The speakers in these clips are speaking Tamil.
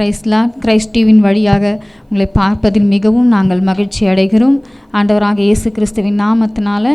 கிரைஸ்லா கிரைஸ்ட் டிவியின் வழியாக உங்களை பார்ப்பதில் மிகவும் நாங்கள் மகிழ்ச்சி அடைகிறோம். ஆண்டவராக இயேசு கிறிஸ்துவின் நாமத்தினால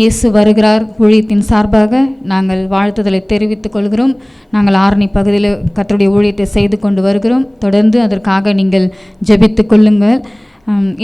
இயேசு வருகிறார் ஊழியத்தின் சார்பாக நாங்கள் வாழ்த்துதலை தெரிவித்துக் கொள்கிறோம். நாங்கள் ஆரணி பகுதியில் கர்த்தருடைய ஊழியத்தை செய்து கொண்டு வருகிறோம். தொடர்ந்து அதற்காக நீங்கள் ஜெபித்து கொள்ளுங்கள்.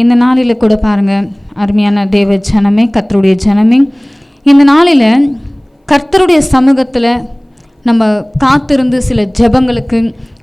இந்த நாளில் கூட பாருங்கள் அருமையான தேவ ஜனமே கர்த்தருடைய ஜனமே. இந்த நாளில் கர்த்தருடைய சமூகத்தில் நம்ம காத்திருந்து சில ஜெபங்களுக்கு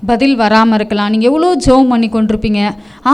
பதில் வராமல் இருக்கலாம். நீங்கள் எவ்வளோ ஜெபம் பண்ணி கொண்டிருப்பீங்க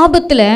ஆபத்தில்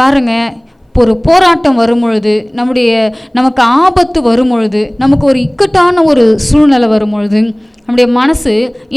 பாருங்கள் ஒரு போராட்டம் வரும்பொழுது நம்முடைய நமக்கு ஆபத்து வரும் பொழுது நமக்கு ஒரு இக்கட்டான ஒரு சூழ்நிலை வரும் பொழுது நம்முடைய மனசு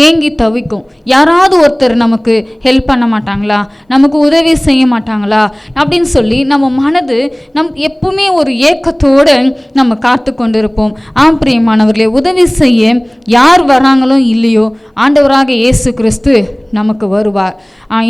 ஏங்கி தவிக்கும். யாராவது ஒருத்தர் நமக்கு ஹெல்ப் பண்ண மாட்டாங்களா? நமக்கு உதவி செய்ய மாட்டாங்களா? அப்படின்னு சொல்லி நம்ம மனது நம் எப்பவுமே ஒரு ஏக்கத்தோடு நம்ம காத்து கொண்டிருப்போம். ஆம் பிரியமானவர்களே உதவி செய்ய யார் வராங்களோ இல்லையோ ஆண்டவராக இயேசு கிறிஸ்து நமக்கு வருவார்.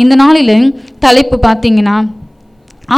இந்த நாளில் தலைப்பு பார்த்தீங்கன்னா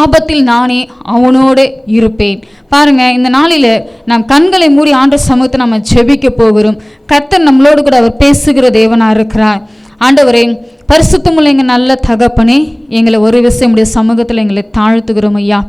ஆபத்தில் நானே அவனோடு இருப்பேன். பாருங்க இந்த நாளில் நாம் கண்களை மூடி ஆண்ட சமூகத்தை நம்ம ஜெபிக்க போகிறோம். கர்த்தர் நம்மளோடு கூட அவர் பேசுகிற தேவனாக இருக்கிறார். ஆண்டவரே பரிசுத்தமுள்ள எங்கள் நல்ல தகப்பனே எங்களை ஒரு விஷயம் உடைய சமூகத்தில் எங்களை தாழ்த்துகிறோம் ஐயா.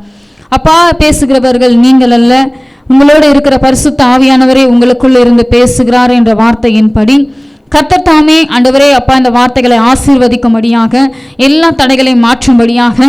அப்பா பேசுகிறவர்கள் நீங்கள் அல்ல. உங்களோடு இருக்கிற பரிசுத்த ஆவியானவரே உங்களுக்குள்ளே இருந்து பேசுகிறார் என்ற வார்த்தையின்படி கர்த்தர் தாமே ஆண்டவரே அப்பா இந்த வார்த்தைகளை ஆசீர்வதிக்கும்படியாக எல்லா தடைகளையும் மாற்றும்படியாக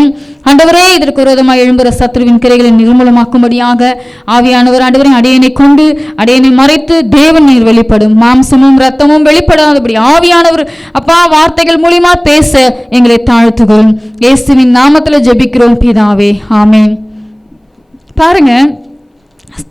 ஆண்டவரே இதற்கு விரோதமாக எழும்புகிற சத்ருவின் கிரைகளை நிர்மூலமாக்கும்படியாக ஆவியானவர் ஆண்டவரை அடையனை கொண்டு அடையனை மறைத்து தேவன் நீர் வெளிப்படும். மாம்சமும் ரத்தமும் வெளிப்படாதபடி ஆவியானவர் அப்பா வார்த்தைகள் மூலியமா பேச எங்களை தாழ்த்துகிறோம். இயேசுவின் நாமத்தில் ஜெபிக்கிறோம் பிதாவே. ஆமே பாருங்க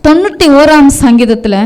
தொண்ணூற்றி ஓராம் சங்கீதத்தில்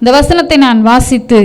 இந்த வசனத்தை நான் வாசித்து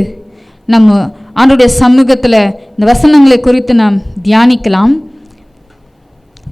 நம்ம ஆண்டுடைய சமூகத்தில் இந்த வசனங்களை குறித்து நாம் தியானிக்கலாம்.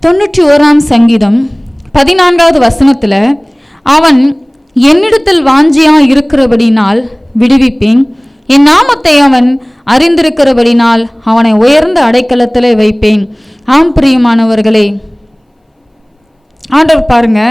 தொண்ணூற்றி ஓராம் சங்கீதம் பதினான்காவது வசனத்தில் அவன் என்னிடத்தில் வாஞ்சியாக இருக்கிறபடினால் விடுவிப்பேன். என் நாமத்தை அவன் அறிந்திருக்கிறபடினால் அவனை உயர்ந்த அடைக்கலத்தில் வைப்பேன். ஆம் பிரியமானவர்களே. ஆண்டவர் பாருங்க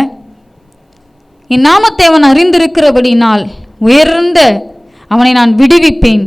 என் நாமத்தை அவன் அறிந்திருக்கிறபடினால் உயர்ந்த அவனை நான் விடுவிப்பேன்.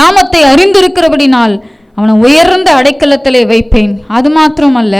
நாமத்தை அறிந்திருக்கிறபடினால் அவனை உயர்ந்த அடைக்கலத்திலே வைப்பேன். அது மாத்திரமல்ல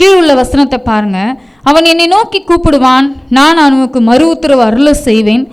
கீழுள்ள வசனத்தை பாருங்க. அவன் என்னை நோக்கி கூப்பிடுவான் நான் அவனுக்கு மறு உத்தரவு அருள செய்வேன்.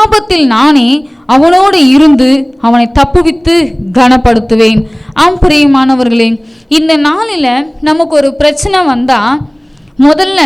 ஆபத்தில் நானே அவனோடு இருந்து அவனை தப்புவித்து கனப்படுத்துவேன். ஆம் பிரியமானவர்களே இந்த நாளில் நமக்கு ஒரு பிரச்சனை வந்தால் முதல்ல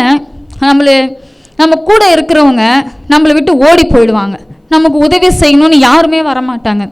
நம்மளை நம்ம கூட இருக்கிறவங்க நம்மளை விட்டு ஓடி போயிடுவாங்க. நமக்கு உதவி செய்யணும்னு யாருமே வரமாட்டாங்க.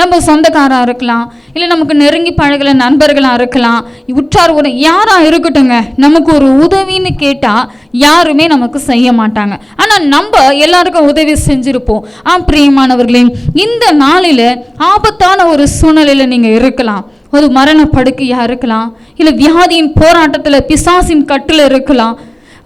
நம்ம சொந்தக்காராக இருக்கலாம் இல்லை நமக்கு நெருங்கி பழகல நண்பர்களாக இருக்கலாம். உற்றார் ஒரு யாராக இருக்கட்டுங்க நமக்கு ஒரு உதவின்னு கேட்டால் யாருமே நமக்கு செய்ய மாட்டாங்க. ஆனால் நம்ம எல்லாருக்கும் உதவி செஞ்சுருப்போம். ஆ பிரியமானவர்களே இந்த நாளில் ஆபத்தான ஒரு சூழ்நிலையில் நீங்கள் இருக்கலாம். ஒரு மரண படுக்கையாக இருக்கலாம் இல்லை வியாதியின் போராட்டத்தில் பிசாசின் கட்டில் இருக்கலாம்.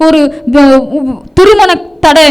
ஒரு திருமண தடை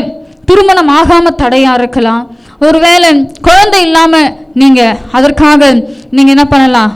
திருமணம் ஆகாமல் தடையாக இருக்கலாம். ஒருவேளை குழந்தை இல்லாமல் நீங்கள் அதற்காக நீங்கள் என்ன பண்ணலாம்?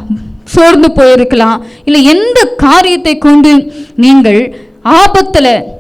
சோர்ந்து போயிருக்கலாம். இல்லை எந்த காரியத்தை கொண்டு நீங்கள் ஆபத்தில்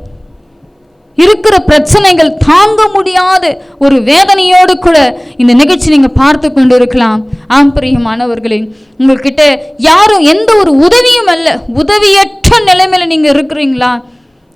இருக்கிற பிரச்சனைகள் தாங்க முடியாத ஒரு வேதனையோடு கூட இந்த நிகழ்ச்சி நீங்கள் பார்த்து கொண்டு இருக்கலாம் ஆம் பிரியமானவர்களே உங்கள்கிட்ட யாரும் எந்த ஒரு உதவியும் அல்ல. உதவியற்ற நிலைமையில் நீங்கள் இருக்கிறீங்களா?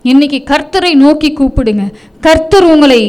இன்னைக்கு கர்த்தரை நோக்கி கூப்பிடுங்க. கர்த்தர் உங்களை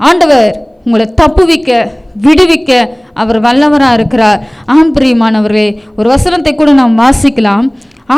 ஆண்டவர் உங்களை தப்புவிக்க விடுவிக்க அவர் வல்லவராக இருக்கிறார். ஆம் பிரியமானவர்களே ஒரு வசனத்தை கூட நாம் வாசிக்கலாம்.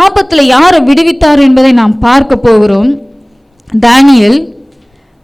ஆபத்தில் யாரை விடுவித்தார் என்பதை நாம் பார்க்க போகிறோம். தானியல்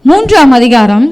மூன்றாம் அதிகாரம்.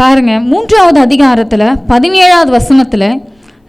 பாருங்க மூன்றாவது அதிகாரத்தில் பதினேழாவது வசனத்தில்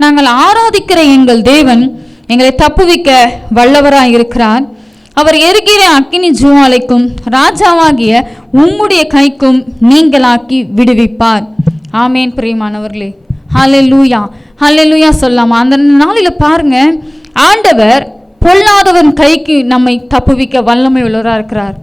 நாங்கள் ஆராதிக்கிற எங்கள் தேவன் எங்களை தப்புவிக்க வல்லவராக இருக்கிறார். அவர் எருகிற அக்கினி ஜுவாலைக்கும் ராஜாவாகிய உம்முடைய கைக்கும் நீங்களாக்கி விடுவிப்பார். ஆமேன் பிரியமானவர்களே. ஹலே லூயா ஹலே லூயா சொல்லாமா அந்த நாளில் பாருங்க ஆண்டவர் பொல்லாதவன் கைக்கு நம்மை தப்புவிக்க வல்லமை உள்ளவராக இருக்கிறார்.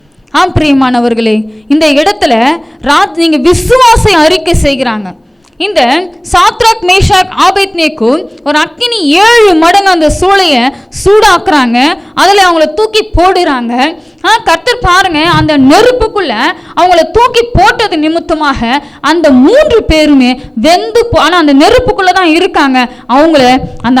ஆம் பிரியமானவர்களே இந்த இடத்துல ராஜ் நீங்கள் விசுவாசை அறிக்கை செய்கிறாங்க. இந்த சாத்ராக் மேஷாக் ஆபேத்னேக்கு ஒரு அக்கினி ஏழு மடங்கு அந்த சூளையை சூடாக்குறாங்க. அதில் அவங்கள தூக்கி போடுறாங்க. ஆனால் கர்த்தர் பாருங்க அந்த நெருப்புக்குள்ள அவங்கள தூக்கி போட்டது நிமித்தமாக அந்த மூன்று பேருமே வெந்து போ- அந்த நெருப்புக்குள்ள தான் இருக்காங்க. அவங்கள அந்த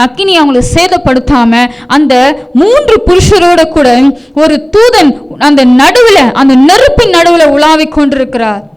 அக்கினி அவங்கள சேதப்படுத்தாம அந்த மூன்று புருஷரோட கூட ஒரு தூதன் அந்த நடுவில் அந்த நெருப்பின் நடுவில் உலாவிக் கொண்டிருக்கிறார்.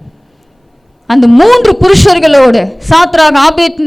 அந்த மூன்று புருஷர்களோடு சாத்ராக் ஆபேத்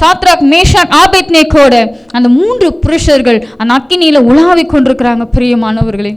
சாத்ராக் மேஷாக் ஆபேத்னேக்கோட அந்த மூன்று புருஷர்கள் அந்த அக்கினியில் உலாவிக் கொண்டிருக்கிறாங்க பிரியமானவர்களே.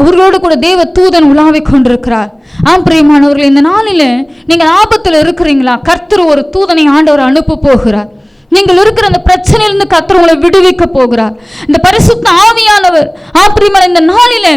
அவர்களோடு கூட தேவ தூதன் உலாவிக் கொண்டிருக்கிறார். ஆம் பிரியமானவர்களே இந்த நாளில் நீங்கள் ஆபத்தில் இருக்கிறீங்களா? கர்த்தர் ஒரு தூதனை ஆண்டவர் அனுப்ப போகிறார். நீங்கள் இருக்கிற அந்த பிரச்சனையிலிருந்து கர்த்தர் உங்களை விடுவிக்க போகிறார். இந்த பரிசுத்த ஆவியானவர் ஆ பிரியமான இந்த நாளில்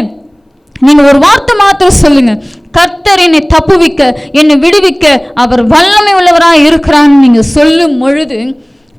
நீங்கள் ஒரு வார்த்தை மாத்திரம் சொல்லுங்க. கர்த்தர் என்னை தப்புவிக்க என்னை விடுவிக்க அவர் வல்லமை உள்ளவராக இருக்கிறான்னு நீங்கள் சொல்லும் பொழுது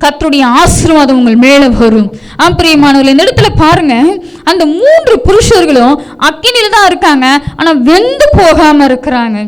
கத்தருடைய ஆசீர்வாதம் உங்கள் மேலே வரும். ஆம் பிரியமானவர்களே இந்த இடத்துல பாருங்க. அந்த மூன்று புருஷர்களும் அக்கினியில் தான் இருக்காங்க. ஆனால் வெந்து போகாமல் இருக்கிறாங்க.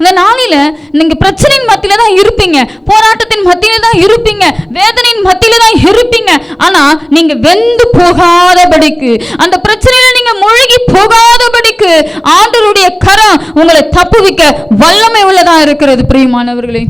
இந்த நாளில் நீங்கள் பிரச்சனையின் மத்தியில் தான் இருப்பீங்க. போராட்டத்தின் மத்தியில் தான் இருப்பீங்க. வேதனையின் மத்தியில் தான் இருப்பீங்க. ஆனால் நீங்கள் வெந்து போகாதபடிக்கு அந்த பிரச்சனையில் நீங்கள் மூழ்கி போகாதபடிக்கு ஆண்டருடைய கரம் உங்களை தப்புவிக்க வல்லமை உள்ளதாக இருக்கிறது பிரியமானவர்களே.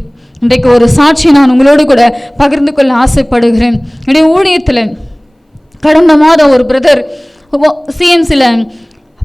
இன்றைக்கு ஒரு சாட்சி நான் உங்களோடு கூட பகிர்ந்து கொள்ள ஆசைப்படுகிறேன். என்னுடைய ஊழியத்தில் கடந்த மாதம் ஒரு பிரதர் சிஎம்சியில்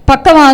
பக்கவா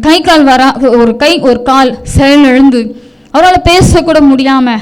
கை கால் வரா ஒரு கை ஒரு கால் செயலிழந்து அவரால் பேசக்கூட முடியாமல்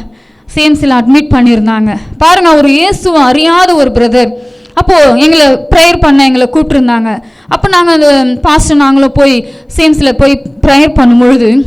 சிஎம்சியில் அட்மிட் பண்ணியிருந்தாங்க பாருங்கள் அவர் இயேசுவை அறியாத ஒரு பிரதர் அப்போது எங்களை ப்ரேயர் பண்ண எங்களை கூப்பிட்டுருந்தாங்க. அப்போ நாங்கள் அந்த பாஸ்டர் நாங்களும் போய் சிஎம்சியில் போய் ப்ரேயர் பண்ணும்பொழுது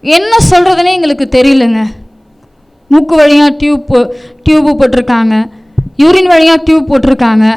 என்ன சொல்கிறதுனே எங்களுக்கு தெரியலங்க. மூக்கு வழியாக டியூப் போ- டியூப்பு போட்டிருக்காங்க. யூரின் வழியாக டியூப் போட்டிருக்காங்க.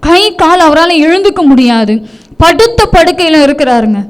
கை கால் அவரால் எழுந்துக்க முடியாது. படுத்த படுக்கையிலும் இருக்கிறாருங்க.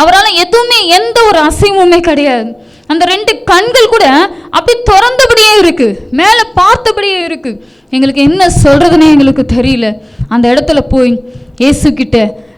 அவரால் எதுவுமே எந்த ஒரு அசைவுமே கிடையாது. அந்த ரெண்டு கண்கள் கூட அப்படி திறந்தபடியே இருக்கு. மேலே பார்த்தபடியே இருக்கு. எங்களுக்கு என்ன சொல்றதுனே எங்களுக்கு தெரியல. அந்த இடத்துல போய் இயேசு கிட்ட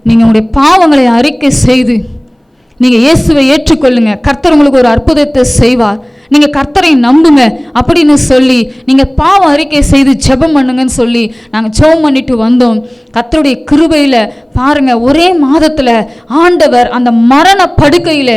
நீங்கள் உங்களுடைய பாவங்களை அறிக்கை செய்து நீங்கள் இயேசுவை ஏற்றுக்கொள்ளுங்க. கர்த்தர் உங்களுக்கு ஒரு அற்புதத்தை செய்வார். நீங்கள் கர்த்தரை நம்புங்க அப்படின்னு சொல்லி நீங்கள் பாவ அறிக்கை செய்து ஜெபம் பண்ணுங்கன்னு சொல்லி நாங்கள் ஜெபம் பண்ணிட்டு வந்தோம். கர்த்தருடைய கிருபையில் பாருங்கள் ஒரே மாதத்தில் ஆண்டவர் அந்த மரண படுக்கையில்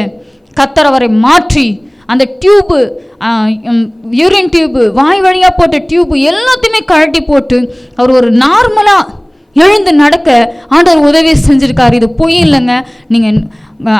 கத்தர் அவரை மாற்றி அந்த டியூப்பு யூரின் டியூப்பு வாய் வழியாக போட்ட டியூப்பு எல்லாத்தையுமே கழட்டி போட்டு அவர் ஒரு நார்மலாக எழுந்து நடக்க ஆண்டவர் உதவி செஞ்சிருக்காரு. இது பொய் இல்லைங்க. நீங்கள்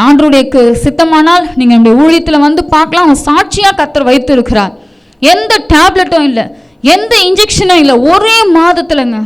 ஆண்டருடையக்கு சித்தமானால் நீங்கள் என்னுடைய ஊழியத்தில் வந்து பார்க்கலாம். அவன் சாட்சியாக கத்தர் வைத்திருக்கிறார். எந்த டேப்லெட்டும் இல்லை. எந்த இன்ஜெக்ஷனும் இல்லை. ஒரே மாதத்துலங்க.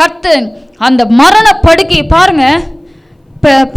கத்து அந்த மரண படுக்கையை பாருங்க.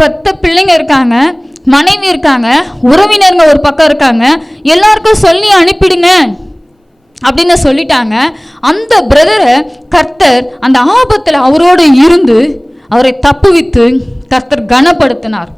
பத்து பிள்ளைங்க இருக்காங்க. மனைவி இருக்காங்க. உறவினருங்க ஒரு பக்கம் இருக்காங்க. எல்லாருக்கும் சொல்லி அனுப்பிடுங்க. அப்படின்னு சொல்லிட்டாங்க. அந்த பிரதரை கர்த்தர் அந்த ஆபத்தில் அவரோடு இருந்து அவரை தப்புவித்து கர்த்தர் கனப்படுத்தினார்.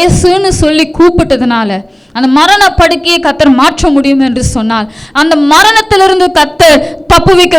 ஏசுன்னு சொல்லி கூப்பிட்டதுனால அந்த மரண படுக்கையை கர்த்தர் மாற்ற முடியும் என்று சொன்னால் அந்த மரணத்திலிருந்து கர்த்தர் தப்புவிக்க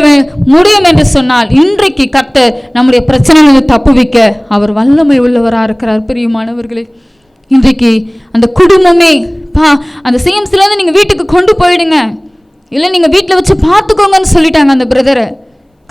முடியும் என்று சொன்னால் இன்றைக்கு கர்த்தர் நம்முடைய பிரச்சனைகளை தப்புவிக்க அவர் வல்லமை உள்ளவராக இருக்கிறார் பிரியமானவர்களே. இன்றைக்கு அந்த குடும்பமே பா அந்த சிஎம்சிலேருந்து நீங்கள் வீட்டுக்கு கொண்டு போயிடுங்க. இல்லை நீங்கள் வீட்டில் வச்சு பார்த்துக்கோங்கன்னு சொல்லிட்டாங்க அந்த பிரதரை.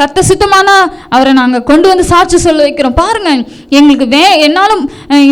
கத்த சுத்தமானா அவரை நாங்கள் கொண்டு வந்து சாட்சி சொல்ல வைக்கிறோம். பாருங்கள் எங்களுக்கு வே என்னாலும்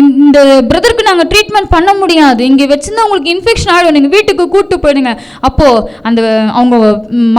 இந்த பிரதருக்கு நாங்கள் ட்ரீட்மெண்ட் பண்ண முடியாது. இங்கே வச்சிருந்தா உங்களுக்கு இன்ஃபெக்ஷன் ஆகிடும் நீங்கள் வீட்டுக்கு கூப்பிட்டு போயிடுங்க. அப்போது அந்த அவங்க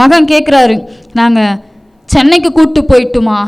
மகன் கேட்குறாரு நாங்கள் சென்னைக்கு கூப்பிட்டு போயிட்டுமா?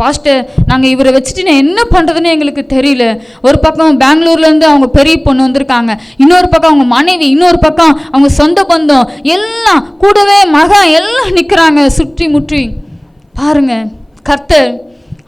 பாஸ்டர் நாங்கள் இவரை வச்சுட்டு நான் என்ன பண்ணுறதுன்னு எங்களுக்கு தெரியல. ஒரு பக்கம் பெங்களூர்லேருந்து அவங்க பெரிய பொண்ணு வந்திருக்காங்க. இன்னொரு பக்கம் அவங்க மனைவி இன்னொரு பக்கம் அவங்க சொந்த பந்தம். எல்லாம் கூடவே மகன் எல்லாம் நிற்கிறாங்க சுற்றி முற்றி. பாருங்க கர்த்தர்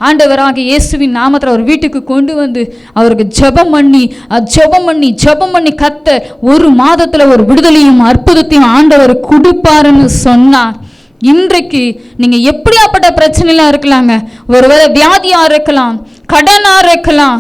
ஆண்டவராக இயேசுவின் நாமத்தில் அவர் வீட்டுக்கு கொண்டு வந்து அவருக்கு ஜெபம் பண்ணி ஜபம் ஜெபம் பண்ணி ஜெபம் பண்ணி கத்த ஒரு மாதத்தில் ஒரு விடுதலையும் அற்புதத்தையும் ஆண்டவர் கொடுப்பாருன்னு சொன்னார். இன்றைக்கு நீங்க எப்படியாப்பட்ட பிரச்சனைலாம் இருக்கலாங்க? ஒருவேளை வியாதியா இருக்கலாம் கடனா இருக்கலாம்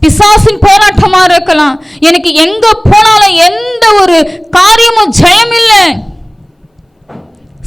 பிசாசின் போராட்டமா இருக்கலாம் எனக்கு எங்க போனாலும் எந்த ஒரு காரியமும் ஜெயம் இல்லை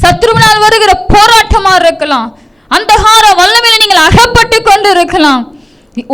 சத்ருவினால் வருகிற போராட்டமா இருக்கலாம் அந்தகார வல்லமையில நீங்கள் அகப்பட்டு கொண்டு இருக்கலாம்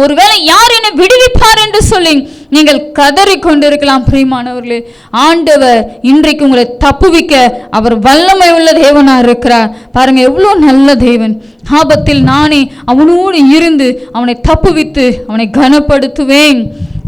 ஒருவேளை யார் என்னை விடுவிப்பார் என்று சொல்லி நீங்கள் கதறி கொண்டிருக்கலாம் பிரியமானவர்களே. ஆண்டவர் இன்றைக்கு உங்களை தப்புவிக்க அவர் வல்லமை உள்ள தேவனாக இருக்கிறார். பாருங்க எவ்வளோ நல்ல தேவன். ஆபத்தில் நானே அவனோடு இருந்து அவனை தப்புவித்து அவனை கனப்படுத்துவேன்.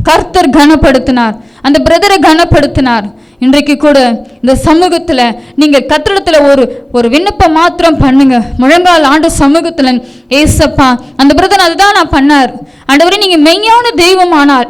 கர்த்தர் கனப்படுத்தினார். அந்த பிரதரை கனப்படுத்தினார். இன்றைக்கு கூட இந்த சமூகத்தில் நீங்கள் கத்திரத்தில் ஒரு ஒரு விண்ணப்பம் மாத்திரம் பண்ணுங்க. முழங்கால் ஆண்டு சமூகத்தில் ஏசப்பா அந்த பிரதன் அதுதான் நான் பண்ணார். ஆண்டவரே நீங்கள் மெய்யான தெய்வமானார்.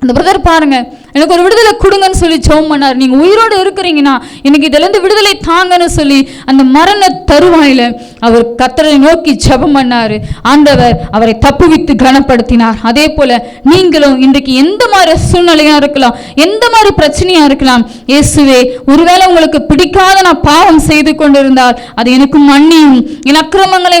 அந்த பிரதர் பாருங்க எனக்கு ஒரு விடுதலை கொடுங்கன்னு சொல்லி ஜெபம் பண்ணார். நீங்க உயிரோடு இருக்கிறீங்கன்னா எனக்கு இதுலேருந்து விடுதலை தாங்கன்னு சொல்லி அந்த மரண தருவாயில அவர் கத்தரை நோக்கி ஜெபம் பண்ணாரு. ஆண்டவர் அவரை தப்புவித்து கனப்படுத்தினார். அதே போல நீங்களும் இன்றைக்கு எந்த மாதிரி சூழ்நிலையா இருக்கலாம் எந்த மாதிரி பிரச்சனையா இருக்கலாம் இயேசுவே ஒருவேளை உங்களுக்கு பிடிக்காத நான் பாவம் செய்து கொண்டிருந்தால் அது எனக்கு மன்னியும். என் அக்கிரமங்களை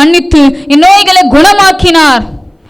மன்னித்து என் நோய்களை குணமாக்கினார்.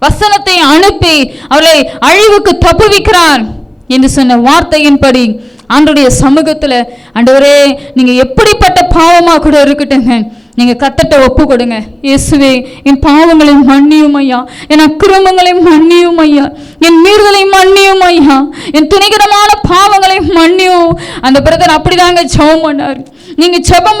வசனத்தை அனுப்பி அவர்களை அழிவுக்கு தப்புவிக்கிறார் என்று சொன்ன வார்த்தையின்படி ஆண்டுடைய சமூகத்தில் ஆண்டவரே நீங்கள் எப்படிப்பட்ட பாவமாக கூட இருக்கட்டுங்க நீங்கள் கத்தட்ட ஒப்பு கொடுங்க இயேசுவே என் பாவங்களை மன்னியும் ஐயா. என் அக்கிரமங்களை மன்னியும் ஐயா. என் மீறுதலை மன்னியும் ஐயா. என் துணிகரமான பாவங்களை மன்னியும். அந்த பிரதர் அப்படிதாங்க ஜெபம் பண்ணார். நீங்க ஜெபம்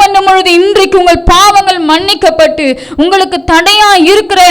பண்ணும் பொழுது இன்றைக்கு உங்கள் பாவங்கள் மன்னிக்கப்பட்டு உங்களுக்கு தடையா இருக்கிற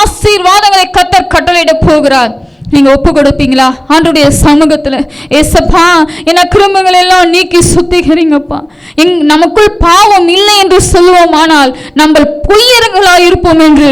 ஆசீர்வாதங்களை கத்தர் கட்டளையிட போகிறார். நீங்க ஒப்பு கொடுப்பீங்களா? ஆண்டுடைய சமூகத்தில் ஏசப்பா என் அக்கிரமங்கள் எல்லாம் நீக்கி சுத்திகரிங்கப்பா. எங் நமக்குள் பாவம் இல்லை என்று சொல்லுவோமானால் நம்ம பொய்யர்களாய் இருப்போம் என்று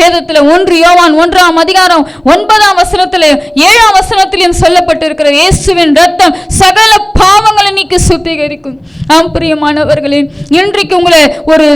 வேதத்தில் ஒன்று யோவான் ஒன்றாம் அதிகாரம் ஒன்பதாம் வசனத்தில் ஏழாம் வசனத்திலையும் சொல்லப்பட்டிருக்கிற இயேசுவின் ரத்தம் சகல பாவங்களை நீக்கி சுத்திகரிக்கும். ஆம் பிரியமானவர்களே இன்றைக்கு உங்களை ஒரு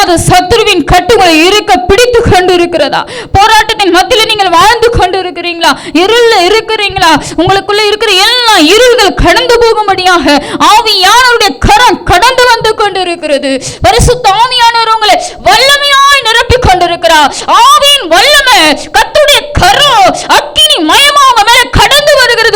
பொல்லாத சத்துருவின் கட்டுகளை இருக்க பிடித்து கொண்டு இருக்கிறதா போராட்டத்தின் மத்தியில் நீங்கள் வாழ்ந்து கொண்டு இருக்கிறீங்களா இருள்ல இருக்கிறீங்களா? உங்களுக்குள்ள இருக்கிற எல்லா இருள்கள் கடந்து போகும்படியாக ஆவியானவருடைய கரம் கடந்து வந்து கொண்டு இருக்கிறது பரிசுத்த ஆவியானவர் உங்களை வல்லமையாய் நிரப்பி கொண்டிருக்கிறார். ஆவியின் வல்லமை கத்துடைய கரம் அக்கினி மயமாக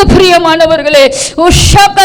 உங்க பிரியமானவர்களே உஷக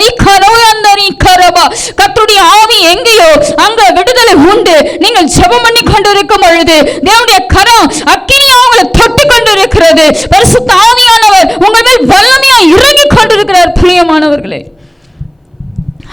லிகரோயந்தரி கரபா. கத்துடைய ஆவி எங்கேயோ அங்க விடுதலை உண்டு. நீங்கள் ஜெபம் பண்ணி கொண்டிருக்கும் பொழுது தேவனுடைய கரம் அக்கினி அவங்களை தொட்டு கொண்டிருக்கிறது. பரிசுத்த ஆவியானவர் உங்கள் மேல் வல்லமையா இறங்கி கொண்டிருக்கிறார் பிரியமானவர்களே.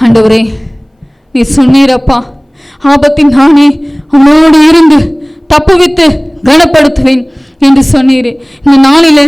ஆண்டவரே நீ சொன்னீரப்பா ஆபத்தின் நானே அவனோடு இருந்து தப்புவித்து கனப்படுத்துவேன் என்று சொன்னீரே. இந்த நாளில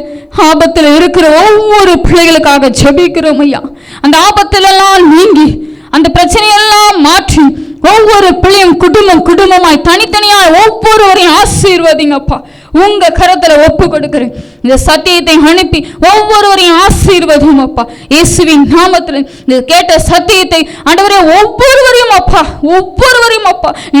ஆபத்தில் இருக்கிற ஒவ்வொரு பிள்ளைகளுக்காக ஜெபிக்கிறோம் ஐயா. அந்த ஆபத்திலெல்லாம் நீங்கி அந்த பிரச்சனையெல்லாம் மாற்றி ஒவ்வொரு பிள்ளையும் குடும்பம் குடும்பமாய் தனித்தனியாய் ஒவ்வொருவரையும் ஆசீர்வதிங்கப்பா உங்க கரத்துல ஒப்பு கொடுக்கிறேன். இந்த சத்தியத்தை அனுப்பி ஒவ்வொருவரையும் ஆசீர்வதும் அப்பா. இயேசுவின் நாமத்தில் இந்த கேட்ட சத்தியத்தை ஆண்டவரே ஒவ்வொருவரையும் அப்பா ஒவ்வொருவரையும் அப்பா. நீ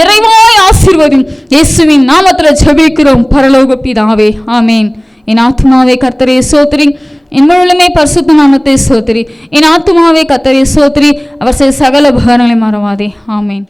நிறைவாய் ஆசீர்வதும் இயேசுவின் நாமத்தில் ஜபிக்கிறோம். பரலோக பிதாவே. ஆமேன். என் ஆத்மாவே கர்த்தரே சோத்திரி. என் முழுமே பரிசுத்த நாமத்தை சோத்திரி. என் ஆத்மாவே கர்த்தரே சோத்திரி. அவர் செய்த சகல உபகாரங்களை மறவாதே. ஆமேன்.